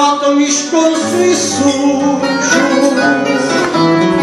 sótão esconso e sujo.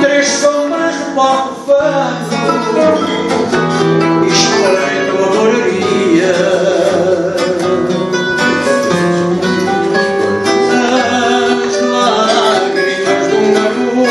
Três sombras de barro velho Espreito a moraria As lágrimas de um garoto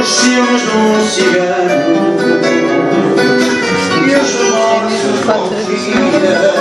Os ciúmes de um cigano. E os remorsos de confia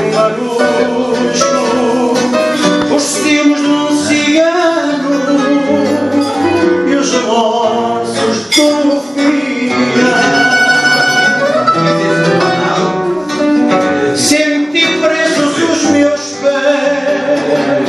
um marujo, os cimos do oceano e os remorsos do fim. Senti presos os meus pés,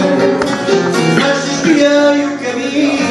mas desviei o caminho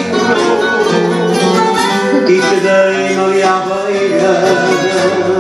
e te dei ali à beira.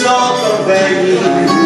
salt of their